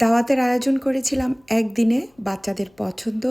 দাওয়াতের আয়োজন করেছিলাম একদিনে বাচ্চাদের পছন্দ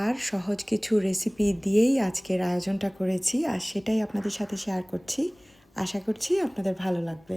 আর সহজ কিছু রেসিপি দিয়েই আজকের আয়োজনটা করেছি আর সেটাই আপনাদের সাথে শেয়ার করছি। আশা করছি আপনাদের ভালো লাগবে।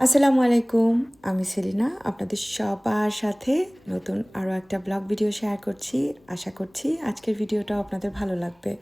আসসালামু আলাইকুম, আমি সেলিনা। আপনাদের সবার সাথে নতুন আরও একটা ব্লগ ভিডিও শেয়ার করছি। আশা করছি আজকের ভিডিওটাও আপনাদের ভালো লাগবে।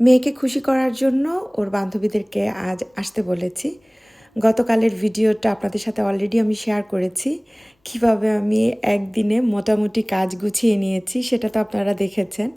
মেয়েকে খুশি করার জন্য ওর বান্ধবীদেরকে আজ আসতে বলেছি। গতকালের ভিডিওটা আপনাদের সাথে অলরেডি আমি শেয়ার করেছি। কীভাবে আমি একদিনে মোটামুটি কাজ গুছিয়ে নিয়েছি সেটা তো আপনারা দেখেছেন।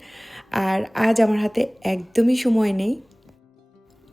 আর আজ আমার হাতে একদমই সময় নেই।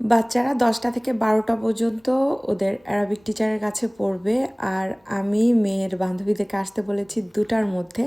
বাচ্চারা দশটা থেকে বারোটা পর্যন্ত ওদের অ্যারাবিক টিচারের কাছে পড়বে। আর আমি মেয়ের বান্ধবীদেরকে আসতে বলেছি দুটার মধ্যে।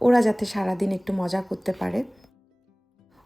ওরা যাতে সারাদিন একটু মজা করতে পারে।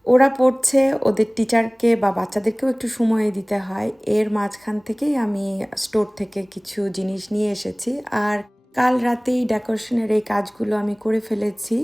ওরা পড়ছে, ওদের টিচারকে বা বাচ্চাদেরকেও একটু সময় দিতে হয়। এর মাঝখান থেকেই আমি স্টোর থেকে কিছু জিনিস নিয়ে এসেছি। আর কাল রাতেই ডেকোরেশনের এই কাজগুলো আমি করে ফেলেছি।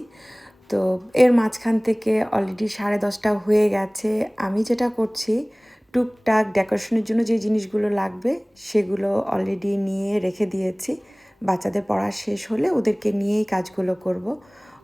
তো এর মাঝখান থেকে অলরেডি সাড়ে দশটা হয়ে গেছে। আমি যেটা করছি, টুকটাক ডেকোরেশনের জন্য যে জিনিসগুলো লাগবে, সেগুলো অলরেডি নিয়ে রেখে দিয়েছি। বাচ্চাদের পড়া শেষ হলে ওদেরকে নিয়েই কাজগুলো করব।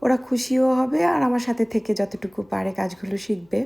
ওরা খুশিও হবে আর আমার সাথে থেকে যতটুকু পারে কাজগুলো শিখবে।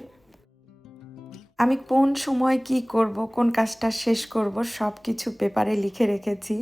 আমি কোন সময় কি করব, কোন কাজটা শেষ করব সব কিছু পেপারে লিখে রেখেছি।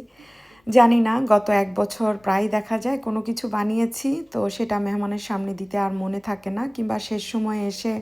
জানি না, গত এক বছর প্রায় দেখা যায় কোনো কিছু বানিয়েছি, তো সেটা মেহমানের সামনে দিতে আর মনে থাকে না, কিংবা শেষ সময় এসে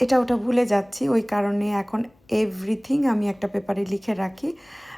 এটা ওটা ভুলে যাচ্ছি। ওই কারণে এখন এভরিথিং আমি একটা পেপারে লিখে রাখি।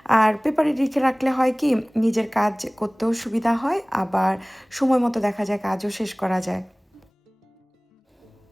আর পেপারে লিখে রাখলে হয় কি, নিজের কাজ করতেও সুবিধা হয়, আবার সময় মতো দেখা যায় কাজও শেষ করা যায়।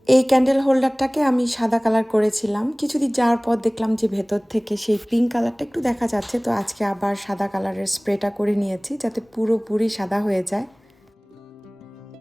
এই ক্যান্ডেল হোল্ডারটাকে আমি সাদা কালার করেছিলাম। কিছুদিন যাওয়ার পর দেখলাম যে ভেতর থেকে সেই পিঙ্ক কালারটা একটু দেখা যাচ্ছে, তো আজকে আবার সাদা কালারের স্প্রেটা করে নিয়েছি যাতে পুরোপুরি সাদা হয়ে যায়।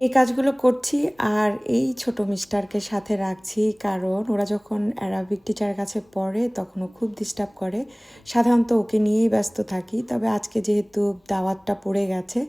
এই কাজগুলো করছি আর এই ছোট মিস্টারকে সাথে রাখছি কারণ ওরা যখন অ্যারাবিক টিচারের কাছে পড়ে তখন ও খুব ডিস্টার্ব করে। সাধারণত ওকে নিয়েই ব্যস্ত থাকি, তবে আজকে যেহেতু দাওয়াতটা পড়ে গেছে,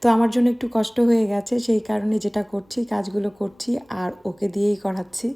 তো আমার জন্য একটু কষ্ট হয়ে গেছে, সেই কারণে যেটা করছি, কাজগুলো করছি আর ওকে দিয়েই করাচ্ছি।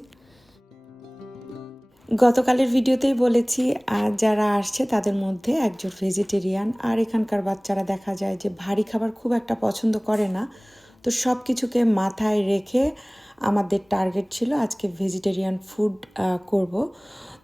গতকালের ভিডিওতেই বলেছি, আর যারা আসছে তাদের মধ্যে একজন ভেজিটেরিয়ান আর এখানকার বাচ্চারা দেখা যায় যে ভারী খাবার খুব একটা পছন্দ করে না। তো সব কিছুকে মাথায় রেখে আমাদের টার্গেট ছিল আজকে ভেজিটেরিয়ান ফুড করব।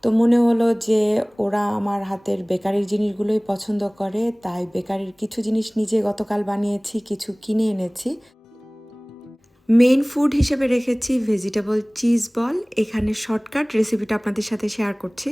তো মনে হলো যে ওরা আমার হাতের বেকারির জিনিসগুলোই পছন্দ করে, তাই বেকারির কিছু জিনিস নিজে গতকাল বানিয়েছি, কিছু কিনে এনেছি। মেইন ফুড হিসেবে রেখেছি ভেজিটেবল চিজ বল এখানে শর্টকাট রেসিপিটা আপনাদের সাথে শেয়ার করছি।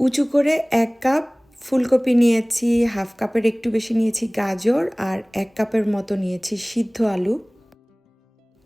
উঁচু করে এক কাপ ফুলকপি নিয়েছি, হাফ কাপের একটু বেশি নিয়েছি গাজর আর এক কাপের মতো নিয়েছি সিদ্ধ আলু।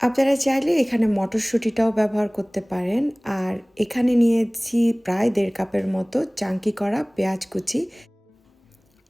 আপনারা চাইলে এখানে মটরশুঁটিটাও ব্যবহার করতে পারেন। আর এখানে নিয়েছি প্রায় দেড় কাপের মতো চাঙ্কি করা পেঁয়াজ কুচি।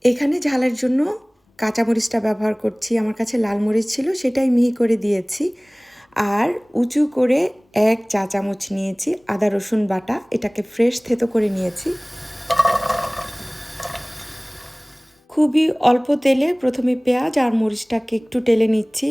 এখানে ঝালের জন্য কাঁচামরিচটা ব্যবহার করছি। আমার কাছে লাল মরিচ ছিল, সেটাই মিহি করে দিয়েছি। আর উঁচু করে এক চা চামচ নিয়েছি আদা রসুন বাটা, এটাকে ফ্রেশ থেতো করে নিয়েছি। খুবই অল্প তেলে প্রথমে পেঁয়াজ আর মরিচটাকে একটু টেলে নিচ্ছি।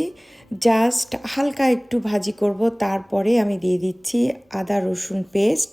জাস্ট হালকা একটু ভাজি করব, তারপরে আমি দিয়ে দিচ্ছি আদা, রসুন পেস্ট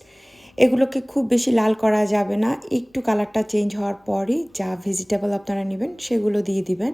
এগুলোকে খুব বেশি লাল করা যাবে না, একটু কালারটা চেঞ্জ হওয়ার পরই যা ভেজিটেবল আপনারা নেবেন সেগুলো দিয়ে দিবেন।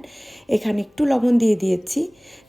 এখানে একটু লবণ দিয়ে দিয়েছি।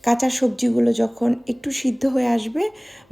কাঁচা সবজিগুলো যখন একটু সিদ্ধ হয়ে আসবে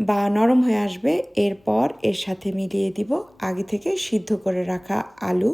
বা নরম হয়ে আসবে, এরপর এর সাথে মিলিয়ে দিব আগে থেকে সিদ্ধ করে রাখা আলু।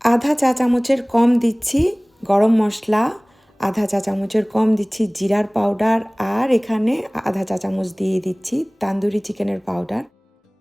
আধা চা চামচের কম দিচ্ছি গরম মশলা, আধা চা চামচের কম দিচ্ছি জিরার পাউডার আর এখানে আধা চা চামচ দিয়ে দিচ্ছি তান্দুরি চিকেনের পাউডার।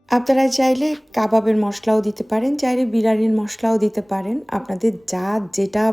আপনারা চাইলে কাবাবের মশলাও দিতে পারেন, চাইলে বিরিয়ানির মশলাও দিতে পারেন। আপনাদের যা যেটা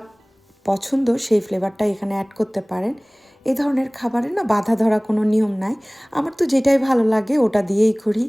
পছন্দ সেই ফ্লেভারটা এখানে অ্যাড করতে পারেন। এই ধরনের খাবারে না বাধা ধরা কোনো নিয়ম নাই। আমার তো যেটাই ভালো লাগে ওটা দিয়েই করি।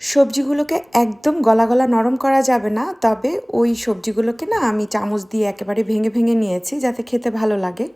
সবজিগুলোকে একদম গলা গলা নরম করা যাবে না, তবে ওই সবজিগুলোকে না আমি চামচ দিয়ে একেবারে ভেঙে ভেঙে নিয়েছি যাতে খেতে ভালো লাগে।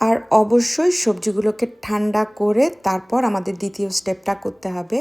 আর অবশ্যই সবজিগুলোকে ঠান্ডা করে তারপর আমাদের দ্বিতীয় স্টেপটা করতে হবে।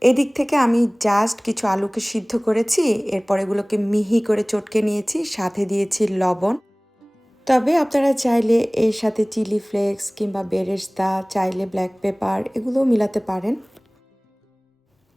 এদিক থেকে আমি জাস্ট কিছু আলুকে সিদ্ধ করেছি, এরপর এগুলোকে মিহি করে চটকে নিয়েছি, সাথে দিয়েছি লবণ। তবে আপনারা চাইলে এর সাথে চিলি ফ্লেক্স কিংবা বেরেস্তা, চাইলে ব্ল্যাক পেপার এগুলোও মিলাতে পারেন।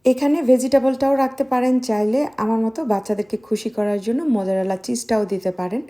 এখানে ভেজিটেবলটাও রাখতে পারেন চাইলে। আমার মতো বাচ্চাদেরকে খুশি করার জন্য মোজারেলা চিজটাও দিতে পারেন।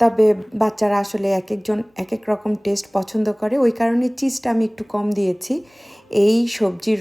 তবে বাচ্চারা আসলে এক একজন এক এক রকম টেস্ট পছন্দ করে। ওই কারণে চিজটা আমি একটু কম দিয়েছি। এই সবজির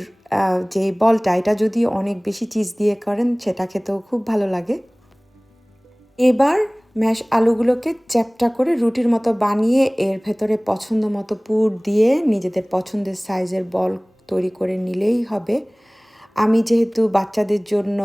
যে বলটা, এটা যদি অনেক বেশি চিজ দিয়ে করেন, সেটা খেতেও খুব ভালো লাগে। এবার ম্যাশ আলুগুলোকে চ্যাপটা করে রুটির মতো বানিয়ে, এর ভেতরে পছন্দ মতো পুর দিয়ে নিজেদের পছন্দের সাইজের বল তৈরি করে নিলেই হবে। আমি যেহেতু বাচ্চাদের জন্য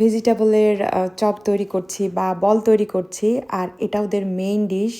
ভেজিটেবলের চপ তৈরি করছি বা বল তৈরি করছি, আর এটা ওদের মেইন ডিশ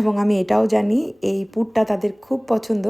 এবং আমি এটাও জানি এই পুরটা তাদের খুব পছন্দ,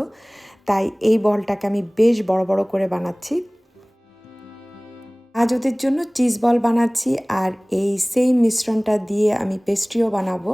তাই এই বলটাকে আমি বেশ বড় বড় করে বানাচ্ছি। আজ ওদের জন্য চিজ বল বানাচ্ছি, আর এই সেম মিশ্রণটা দিয়ে আমি পেস্ট্রিও বানাবো।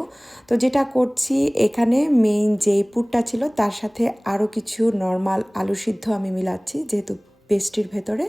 তো যেটা করছি এখানে মেইন যে পুরটা ছিল, তার সাথে আরও কিছু নর্মাল আলু সিদ্ধ আমি মিলাচ্ছি, যেহেতু পেস্ট্রির ভেতরে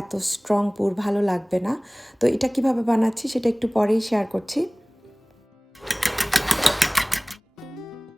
এত স্ট্রং পুর, ভালো লাগবে না। তো এটা কীভাবে বানাচ্ছি সেটা একটু পরেই শেয়ার করছি।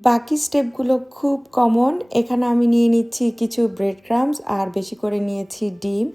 বাকি স্টেপগুলো খুব কমন এখানে আমি নিয়ে নিচ্ছি কিছু ব্রেড ক্রামস আর বেশি করে নিয়েছি ডিম।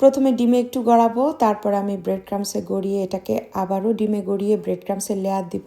প্রথমে ডিমে একটু গড়াবো, তারপর আমি ব্রেড ক্রামসে গড়িয়ে এটাকে আবারও ডিমে গড়িয়ে ব্রেড ক্রামসের লেয়ার দিব।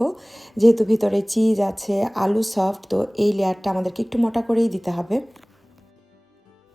যেহেতু ভিতরে চিজ আছে, আলু সফট তো এই লেয়ারটা আমাদেরকে একটু মোটা করেই দিতে হবে।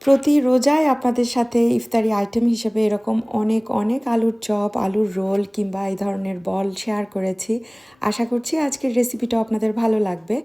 প্রতি রোজায় আপনাদের সাথে ইফতারি আইটেম হিসেবে এরকম অনেক অনেক আলুর চপ, আলুর রোল কিংবা এই ধরনের বল শেয়ার করেছি। আশা করছি আজকের রেসিপিটা আপনাদের ভালো লাগবে।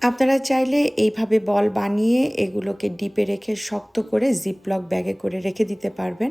আপনারা চাইলে এইভাবে বল বানিয়ে এগুলোকে ডিপে রেখে শক্ত করে জিপলক ব্যাগে করে রেখে দিতে পারবেন।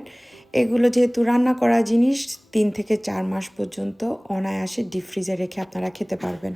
এগুলো যেহেতু রান্না করা জিনিস, তিন থেকে চার মাস পর্যন্ত অনায়াসে ডিপ ফ্রিজে রেখে আপনারা খেতে পারবেন।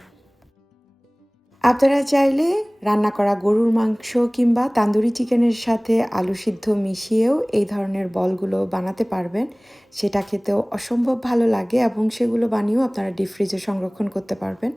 আপনারা চাইলে রান্না করা গরুর মাংস কিংবা তান্দুরি চিকেনের সাথে আলু সিদ্ধ মিশিয়েও এই ধরনের বলগুলো বানাতে পারবেন। সেটা খেতেও অসম্ভব ভালো লাগে এবং সেগুলো বানিয়েও আপনারা ডিপ ফ্রিজে সংরক্ষণ করতে পারবেন।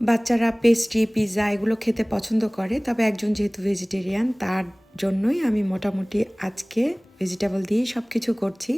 বাচ্চারা পেস্ট্রি পিৎজা এগুলো খেতে পছন্দ করে, তবে একজন যেহেতু ভেজিটেরিয়ান তার জন্যই আমি মোটামুটি আজকে ভেজিটেবল দিয়েই সব কিছু করছি।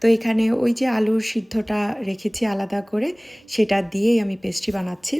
তো এখানে ওই যে আলুর সিদ্ধটা রেখেছি আলাদা করে, সেটা দিয়েই আমি পেস্ট্রি বানাচ্ছি।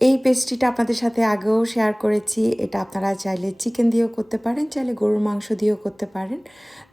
এই পেস্ট্রিটা আপনাদের সাথে আগেও শেয়ার করেছি, এটা আপনারা চাইলে চিকেন দিয়েও করতে পারেন, চাইলে গরুর মাংস দিয়েও করতে পারেন।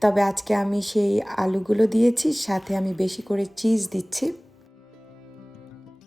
তবে আজকে আমি সেই আলুগুলো দিয়েছি, সাথে আমি বেশি করে চিজ দিচ্ছি।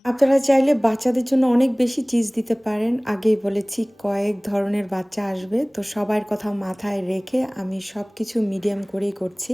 আপনারা চাইলে বাচ্চাদের জন্য অনেক বেশি চিজ দিতে পারেন। আগেই বলেছি, কয়েক ধরনের বাচ্চা আসবে। তো সবার কথা মাথায় রেখে আমি সব কিছু মিডিয়াম করেই করছি।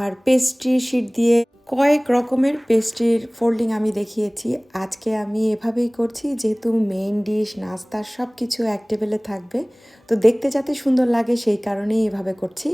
আর পেস্ট্রি শিট দিয়ে কয়েক রকমের পেস্ট্রির ফোল্ডিং আমি দেখিয়েছি। আজকে আমি এভাবেই করছি, যেহেতু মেইন ডিশ নাস্তা সব কিছু এক টেবিলে থাকবে। তো দেখতে যাতে সুন্দর লাগে সেই কারণেই এভাবে করছি।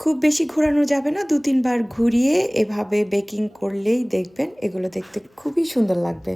খুব বেশি ঘোরানো যাবে না, দু তিনবার ঘুরিয়ে এভাবে বেকিং করলেই দেখবেন এগুলো দেখতে খুবই সুন্দর লাগবে।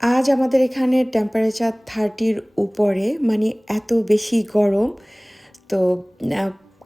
আজ আমাদের এখানে টেম্পারেচার থার্টির উপরে মানে এত বেশি গরম। তো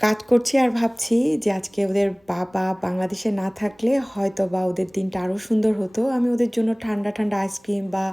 কাজ করছি আর ভাবছি যে আজকে ওদের বাবা বাংলাদেশে না থাকলে হয়তো বা ওদের দিনটা আরও সুন্দর হতো। আমি ওদের জন্য ঠান্ডা ঠান্ডা আইসক্রিম বা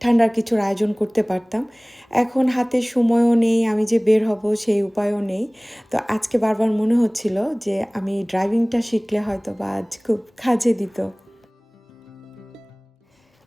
ঠান্ডার কিছুর আয়োজন করতে পারতাম। এখন হাতে সময়ও নেই, আমি যে বের হব সেই উপায়ও নেই। তো আজকে বারবার মনে হচ্ছিল যে আমি ড্রাইভিংটা শিখলে হয়তো বা আজ খুব কাজে দিত।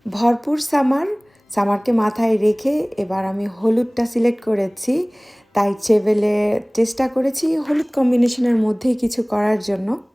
ভরপুর সামার, সামারকে মাথায় রেখে এবার আমি হলুদটা সিলেক্ট করেছি। তাই চেভেলে চেষ্টা করেছি হলুদ কম্বিনেশনের মধ্যেই কিছু করার জন্য।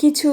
কিছু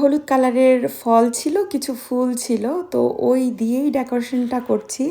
হলুদ কালারের ফল ছিল, কিছু ফুল ছিল, তো ওই দিয়েই ডেকোরেশনটা করছি।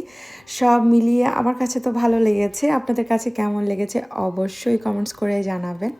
সব মিলিয়ে আমার কাছে তো ভালো লেগেছে। আপনাদের কাছে কেমন লেগেছে অবশ্যই কমেন্টস করে জানাবেন।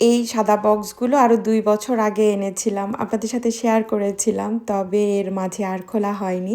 এই সাদা বক্সগুলো আরও দুই বছর আগে এনেছিলাম, আপনাদের সাথে শেয়ার করেছিলাম, তবে এর মাঝে আর খোলা হয়নি।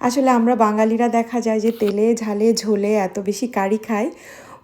আসলে আমরা বাঙালিরা দেখা যায় যে তেলে ঝালে ঝোলে এত বেশি কারি খাই।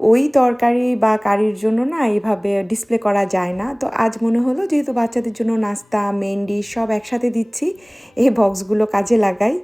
ওই তরকারি বা কারির জন্য না এইভাবে ডিসপ্লে করা যায় না। তো আজ মনে হলো যেহেতু বাচ্চাদের জন্য নাস্তা মেন ডিশ সব একসাথে দিচ্ছি, এই বক্সগুলো কাজে লাগাই।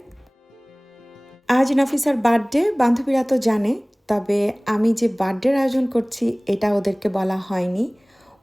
আজ নাফিসার বার্থডে বান্ধবীরা তো জানে, তবে আমি যে বার্থডের আয়োজন করছি এটা ওদেরকে বলা হয়নি।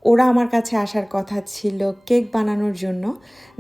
ওরা আমার কাছে আসার কথা ছিল কেক বানানোর জন্য।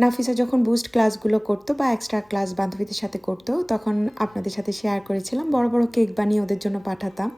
নাফিসা যখন বুস্ট ক্লাসগুলো করতো বা এক্সট্রা ক্লাস বান্ধবীদের সাথে করতো, তখন আপনাদের সাথে শেয়ার করেছিলাম, বড় বড় কেক বানিয়ে ওদের জন্য পাঠাতাম।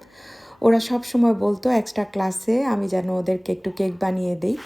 ওরা সব সময় বলতো এক্সট্রা ক্লাসে আমি যেন ওদেরকে একটু কেক বানিয়ে দেই।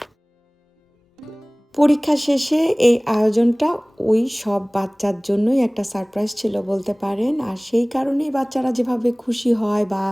পরীক্ষা শেষে এই আয়োজনটা ওই সব বাচ্চার জন্যই একটা সারপ্রাইজ ছিল বলতে পারেন। আর সেই কারণেই বাচ্চারা যেভাবে খুশি হয় বা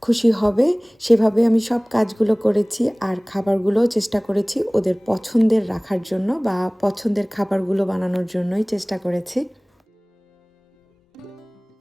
খুশি হবে, সেভাবে আমি সব কাজগুলো করেছি আর খাবারগুলোও চেষ্টা করেছি ওদের পছন্দের রাখার জন্য বা পছন্দের খাবারগুলো বানানোর জন্যই চেষ্টা করেছি।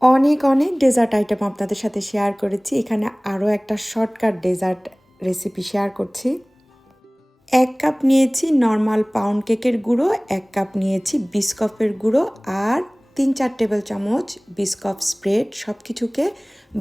অনেক অনেক ডেজার্ট আইটেম আপনাদের সাথে শেয়ার করেছি। এখানে আরও একটা শর্টকাট ডেজার্ট রেসিপি শেয়ার করছি। এক কাপ নিয়েছি নর্মাল পাউন্ড কেকের গুঁড়ো, এক কাপ নিয়েছি বিস্কফের গুঁড়ো আর তিন, চার টেবিল চামচ বিস্কফ স্প্রেড সব কিছুকে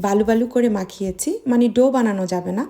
বালু বালু করে মাখিয়েছি। মানে ডো বানানো যাবে না।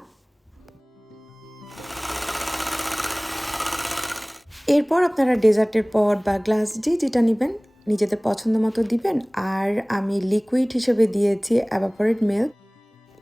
এরপর আপনারা ডেজার্টের পট বা গ্লাস যে যেটা নেবেন নিজেদের পছন্দ মতো দিবেন। আর আমি লিকুইড হিসেবে দিয়েছি অ্যাভাপোরেট মিল্ক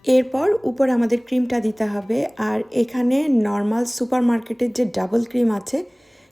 এরপর উপরে আমাদের ক্রিমটা দিতে হবে। আর এখানে নর্মাল সুপার মার্কেটের যে ডাবল ক্রিম আছে,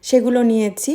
সেগুলো নিয়েছি।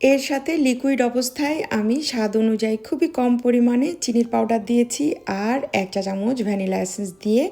এর সাথে লিকুইড অবস্থায় আমি স্বাদ অনুযায়ী খুবই কম পরিমাণে চিনির পাউডার দিয়েছি। আর এক চা চামচ ভ্যানিলা এসেন্স দিয়ে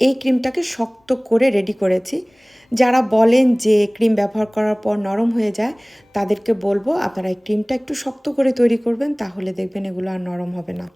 এই ক্রিমটাকে শক্ত করে রেডি করেছি। যারা বলেন যে ক্রিম ব্যবহার করার পর নরম হয়ে যায়, তাদেরকে বলব আপনারা এই ক্রিমটা একটু শক্ত করে তৈরি করবেন, তাহলে দেখবেন এগুলো আর নরম হবে না।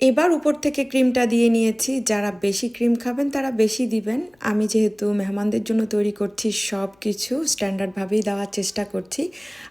এবার উপর থেকে ক্রিমটা দিয়ে নিয়েছি। যারা বেশি ক্রিম খাবেন তারা বেশি দিবেন। আমি যেহেতু মেহমানদের জন্য তৈরি করছি সব কিছু স্ট্যান্ডার্ডভাবেই দেওয়ার চেষ্টা করছি।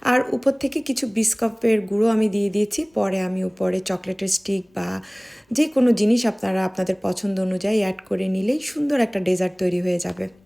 আর উপর থেকে কিছু বিস্কপের গুঁড়ো আমি দিয়ে দিয়েছি। পরে আমি উপরে চকলেটের স্টিক বা যে কোনো জিনিস আপনারা আপনাদের পছন্দ অনুযায়ী অ্যাড করে নিলেই সুন্দর একটা ডেজার্ট তৈরি হয়ে যাবে।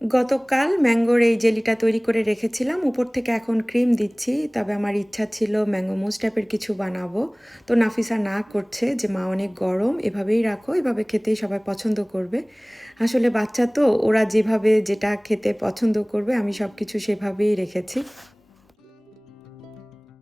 গতকাল ম্যাঙ্গোর এই জেলিটা তৈরি করে রেখেছিলাম। উপর থেকে এখন ক্রিম দিচ্ছি, তবে আমার ইচ্ছা ছিল ম্যাঙ্গো মুজ টাইপের কিছু বানাবো। তো নাফিসা না করছে যে, মা, অনেক গরম, এভাবেই রাখো, এভাবে খেতেই সবাই পছন্দ করবে। আসলে বাচ্চা তো, ওরা যেভাবে যেটা খেতে পছন্দ করবে, আমি সব কিছু সেভাবেই রেখেছি।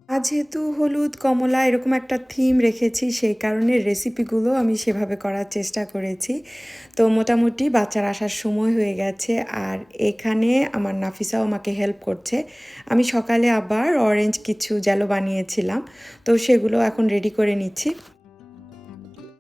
আজ যেহেতু হলুদ, কমলা এরকম একটা থিম রেখেছি, সেই কারণে রেসিপিগুলো আমি সেভাবে করার চেষ্টা করেছি। তো মোটামুটি বাচ্চার আসার সময় হয়ে গেছে আর এখানে আমার নাফিসাও আমাকে হেল্প করছে। আমি সকালে আবার অরেঞ্জ কিছু জ্যালো বানিয়েছিলাম, তো সেগুলো এখন রেডি করে নিচ্ছি।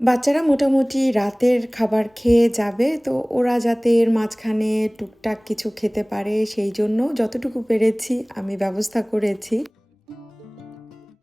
বাচ্চারা মোটামুটি রাতের খাবার খেয়ে যাবে, তো ওরা যাতে এর মাঝখানে টুকটাক কিছু খেতে পারে, সেই জন্য যতটুকু পেরেছি আমি ব্যবস্থা করেছি।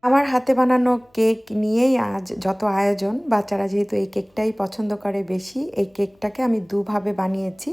আমার হাতে বানানো কেক নিয়েই আজ যত আয়োজন, বাচ্চারা যেহেতু এই কেকটাই পছন্দ করে বেশি, এই কেকটাকে আমি দুভাবে বানিয়েছি।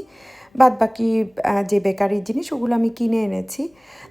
বাদ বাকি যে বেকারির জিনিস, ওগুলো আমি কিনে এনেছি।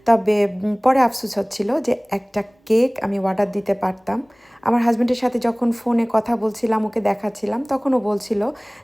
তবে পরে আফসুস হচ্ছিল যে একটা কেক আমি অর্ডার দিতে পারতাম। আমার হাজব্যান্ডের সাথে যখন ফোনে কথা বলছিলাম, ওকে দেখাচ্ছিলাম, তখন ও বলছিল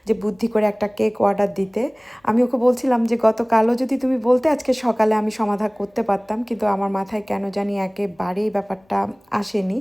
যে, বুদ্ধি করে একটা কেক অর্ডার দিতে। আমি ওকে বলছিলাম যে, গতকালও যদি তুমি বলতে, আজকে সকালে আমি সমাধান করতে পারতাম, কিন্তু আমার মাথায় কেন জানি একেবারেই ব্যাপারটা আসেনি।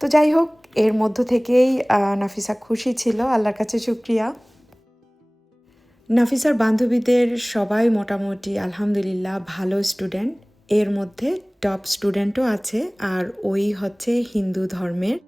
তো যাই হোক, এর মধ্য থেকেই নাফিসা খুশি ছিল। আল্লাহর কাছে শুক্রিয়া। নাফিসার বান্ধবীদের সবাই মোটামুটি, আলহামদুলিল্লাহ, ভালো স্টুডেন্ট এর মধ্যে টপ স্টুডেন্টও আছে, আর ওই হচ্ছে হিন্দু ধর্মের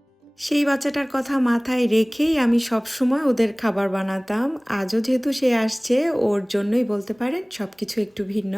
সেই বাচ্চাটার কথা মাথায় রেখেই আমি সবসময় ওদের খাবার বানাতাম। আজও যেহেতু সে আসছে, ওর জন্যই বলতে পারেন সব কিছু একটু ভিন্ন।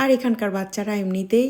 আর এখানকার বাচ্চারা এমনিতেই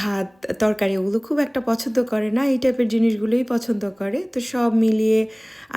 ভাত, তরকারি ওগুলো খুব একটা পছন্দ করে না, এই টাইপের জিনিসগুলোই পছন্দ করে। তো সব মিলিয়ে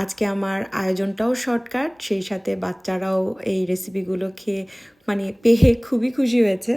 আজকে আমার আয়োজনটাও শর্টকাট সেই সাথে বাচ্চারাও এই রেসিপিগুলো খেয়ে মানে পেয়ে খুবই খুশি হয়েছে।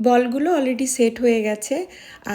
বলগুলো অলরেডি সেট হয়ে গেছে।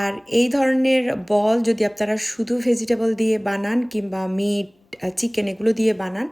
আর এই ধরনের বল যদি আপনারা শুধু ভেজিটেবল দিয়ে বানান কিংবা মিট চিকেন এগুলো দিয়ে বানান,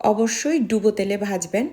অবশ্যই ডুবো তেলে ভাজবেন।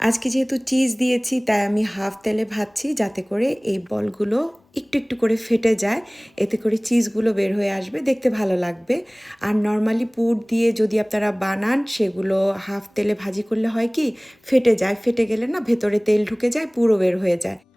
আজকে যেহেতু চিজ দিয়েছি, তাই আমি হাফ তেলে ভাজছি যাতে করে এই বলগুলো একটু একটু করে ফেটে যায়। এতে করে চিজগুলো বের হয়ে আসবে, দেখতে ভালো লাগবে। আর নর্মালি পুর দিয়ে যদি আপনারা বানান, সেগুলো হাফ তেলে ভাজি করলে হয় কি, ফেটে যায়। ফেটে গেলে না ভেতরে তেল ঢুকে যায়, পুরো বের হয়ে যায়।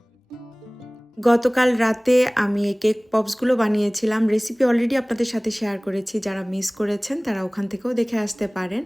গতকাল রাতে আমি এই কেক পপসগুলো বানিয়েছিলাম। রেসিপি অলরেডি আপনাদের সাথে শেয়ার করেছি। যারা মিস করেছেন, তারা ওখান থেকেও দেখে আসতে পারেন।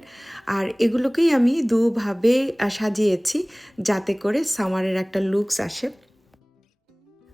আর এগুলোকেই আমি দুভাবে সাজিয়েছি যাতে করে সামারের একটা লুকস আসে।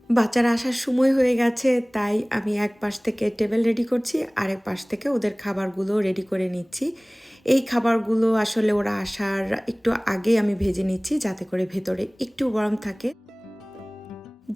বাচ্চারা আসার সময় হয়ে গেছে, তাই আমি এক পাশ থেকে টেবিল রেডি করছি, আরেক পাশ থেকে ওদের খাবারগুলো রেডি করে নিচ্ছি। এই খাবারগুলো আসলে ওরা আসার একটু আগে আমি ভেজে নিচ্ছি, যাতে করে ভেতরে একটু গরম থাকে।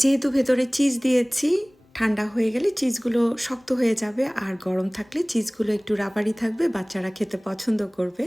যেহেতু ভেতরে চিজ দিয়েছি, ঠান্ডা হয়ে গেলে চিজগুলো শক্ত হয়ে যাবে আর গরম থাকলে চিজগুলো একটু রাবারি থাকবে, বাচ্চারা খেতে পছন্দ করবে।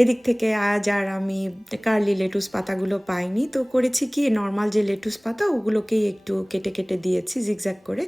এদিক থেকে আজ আর আমি কার্লি লেটুস পাতাগুলো পাইনি। তো করেছি কি নর্মাল যে লেটুস পাতা, ওগুলোকেই একটু কেটে কেটে দিয়েছি জিগজ্যাগ করে।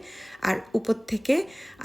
আর উপর থেকে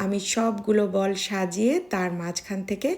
আমি সবগুলো বল সাজিয়ে তার মাঝখান থেকে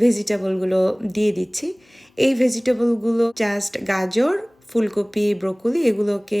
ভেজিটেবলগুলো দিয়ে দিচ্ছি। এই ভেজিটেবলগুলো জাস্ট গাজর, ফুলকপি, ব্রোকলি, এগুলোকে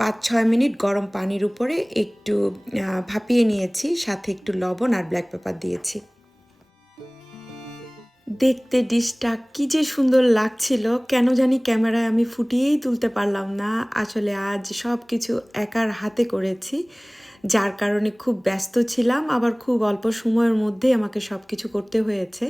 পাঁচ ছয় মিনিট গরম পানির উপরে একটু ভাপিয়ে নিয়েছি, সাথে একটু লবণ আর ব্ল্যাক পেপার দিয়েছি। দেখতে ডিশটা কি যে সুন্দর লাগছিল, কেন জানি ক্যামেরায় আমি ফুটিয়েই তুলতে পারলাম না। আসলে আজ সব কিছু একার হাতে করেছি। যার কারণে খুব ব্যস্ত ছিলাম, আবার খুব অল্প সময়ের মধ্যেই আমাকে সব কিছু করতে হয়েছে।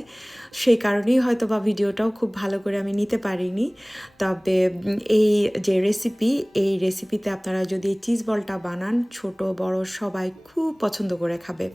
সেই কারণেই হয়তো বা ভিডিওটাও খুব ভালো করে আমি নিতে পারিনি। তবে, এই যে রেসিপি এই রেসিপিতে আপনারা যদি চিজ বলটা বানান, ছোট, বড়, সবাই খুব পছন্দ করে খাবে।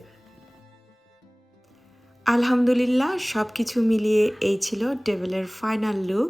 আলহামদুলিল্লাহ সব কিছু মিলিয়ে এই ছিল টেবিলের ফাইনাল লুক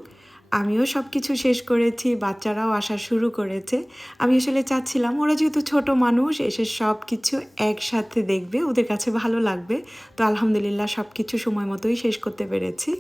আমিও সব কিছু শেষ করেছি, বাচ্চারাও আসা শুরু করেছে। আমি আসলে চাচ্ছিলাম ওরা যেহেতু ছোট মানুষ, এসে সব কিছু একসাথে দেখবে, ওদের কাছে ভালো লাগবে। তো আলহামদুলিল্লাহ সব কিছু সময় মতোই শেষ করতে পেরেছি।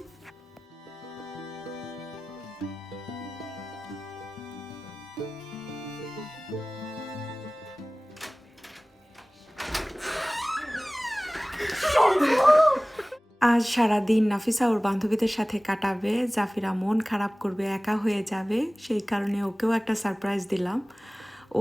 আজ সারাদিন নাফিসা ওর বান্ধবীদের সাথে কাটাবে, জাফিরা মন খারাপ করবে, একা হয়ে যাবে, সেই কারণে ওকেও একটা সারপ্রাইজ দিলাম।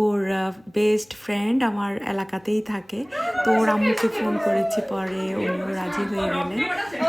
ওর বেস্ট ফ্রেন্ড আমার এলাকাতেই থাকে, তো ওর আম্মুকে ফোন করেছি, পরে উনিও রাজি হয়ে গেলেন।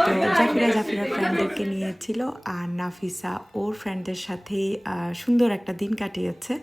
তো জাফিরা জাফিরা ফ্রেন্ডদেরকে নিয়েছিল আর নাফিসা ওর ফ্রেন্ডদের সাথেই সুন্দর একটা দিন কাটিয়েছে।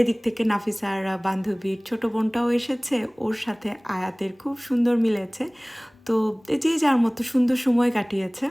এদিক থেকে নাফিসার বান্ধবীর ছোট বোনটাও এসেছে, ওর সাথে আয়াতের খুব সুন্দর মিলেছে। তো যে যার মতো সুন্দর সময় কাটিয়েছে।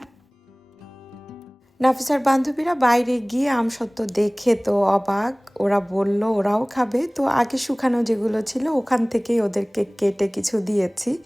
নাফিসার বান্ধবীরা বাইরে গিয়ে আম আমসত্ত্ব দেখে তো অবাক। ওরা বলল ওরাও খাবে। তো আগে শুকানো যেগুলো ছিল ওখান থেকেই ওদেরকে কেটে কিছু দিয়েছি।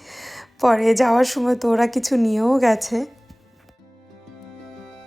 পরে যাওয়ার সময় তো ওরা কিছু নিয়েও গেছে।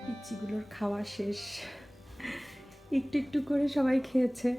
লিচিগুলোর খাওয়া শেষ। একটু একটু করে সবাই খেয়েছে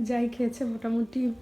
যাই খেয়েছে মোটামুটি।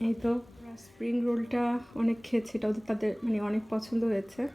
এই তো। স্প্রিং রোলটা অনেক খেয়েছে, এটা ওদের তাদের মানে অনেক পছন্দ হয়েছে।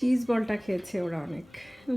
চিজ বলটা খেয়েছে ওরা অনেক।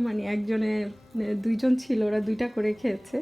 মানে একজনে মানে দুইজন ছিল, ওরা দুইটা করে খেয়েছে।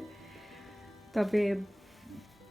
তবে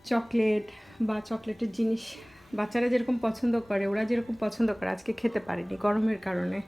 চকলেট বা চকলেটের জিনিস বাচ্চারা যেরকম পছন্দ করে, ওরা যেরকম পছন্দ করে, আজকে খেতে পারেনি গরমের কারণে।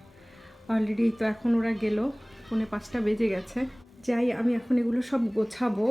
অলরেডি তো এখন ওরা গেল, পৌনে পাঁচটা বেজে গেছে। যাই, আমি এখন এগুলো সব গোছাবো।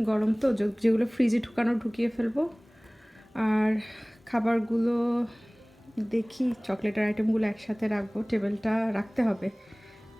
গরম তো, যেগুলো ফ্রিজে ঢুকানো, ঢুকিয়ে ফেলব। আর খাবারগুলো দেখি চকলেটের আইটেমগুলো একসাথে রাখব টেবিলটা রাখতে হবে।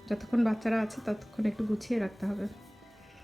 যতক্ষণ বাচ্চারা আছে ততক্ষণ একটু গুছিয়ে রাখতে হবে।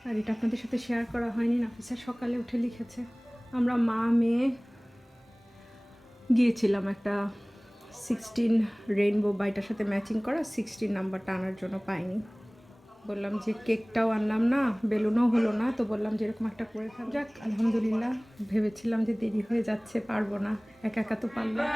আর এটা আপনাদের সাথে শেয়ার করা হয়নি, নাফিসা সকালে উঠে লিখেছে। আমরা মা, মেয়ে গিয়েছিলাম একটা সিক্সটিন রেইনবো বাইটার সাথে ম্যাচিং করা সিক্সটিন নাম্বারটা আনার জন্য পাইনি। বললাম যে কেকটাও আনলাম না, বেলুনও হলো না, তো বললাম যে এরকম একটা করে খাব। যাক, আলহামদুলিল্লাহ, ভেবেছিলাম যে দেরি হয়ে যাচ্ছে, পারব না, একা একা তো পারলাম।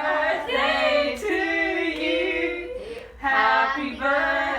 Happy birthday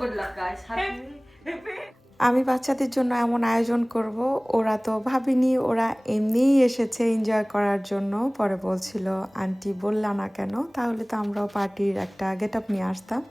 good luck, guys. Happy hip hip. আমি বাচ্চাদের জন্য এমন আয়োজন করব ওরা তো ভাবিনি ওরা এমনিই এসেছে এনজয় করার জন্য। পরে বলছিল আন্টি বললাম না কেন? তাহলে তো আমরাও পার্টির একটা গেট আপ নিয়ে আসতাম।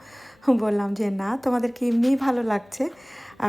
বললাম যে না তোমাদেরকে এমনিই ভালো লাগছে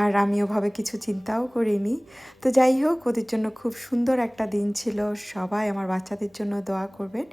আর আমি ওভাবে কিছু চিন্তাও করিনি। তো যাই হোক ওদের জন্য খুব সুন্দর একটা দিন ছিল। সবাই আমার বাচ্চাদের জন্য দোয়া করবেন।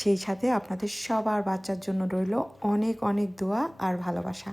সেই সাথে আপনাদের সবার বাচ্চার জন্য রইল অনেক অনেক দোয়া আর ভালোবাসা।